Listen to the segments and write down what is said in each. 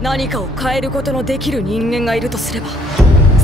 何かを変えることのできる人間がいるとすれば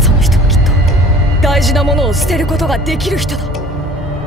その人はきっと大事なものを捨てることができる人だ。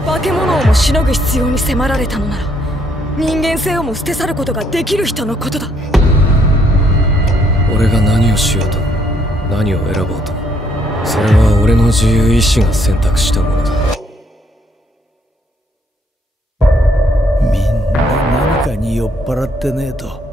化け物をもしのぐ必要に迫られたのなら人間性をも捨て去ることができる人のことだ。俺が何をしようと何を選ぼうとそれは俺の自由意志が選択したものだ。みんな何かに酔っ払ってねえと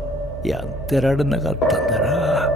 やってられなかったんだな。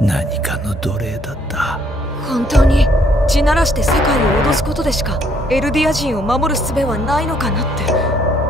みんな何かの奴隷だった。本当に地ならして世界を脅すことでしかエルディア人を守る術はないのかなって。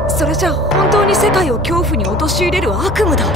それじゃ本当に世界を恐怖に陥れる悪夢だ。人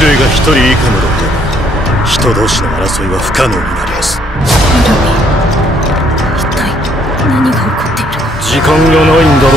類が一人以下のどって人同士の争いは不可能になります。一体何が起こっている時間がないんだろ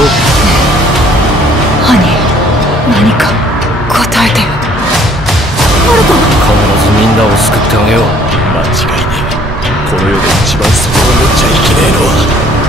救ってあげよう。間違いねえ。この世で一番そこを持っちゃいけねえのは。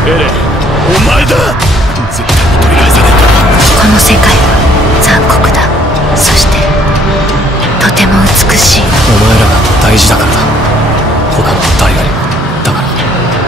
エレンお前だ。絶対に取り返さねえこの世界は残酷だ。そしてとても美しい。お前らが大事だからだ。他の誰よりも。だから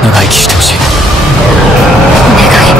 長生きしてほしい。お願い。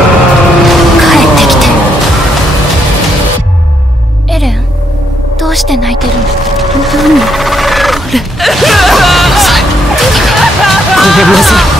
帰ってきて。エレンどうして泣いてるの？何ごめんなさい。ごめんなさい。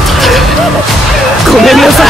ごめんなさい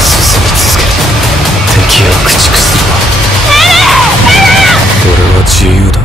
進み続ける敵を駆逐するわ俺は自由だ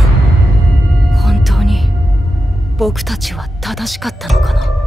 本当に僕たちは正しかったのかな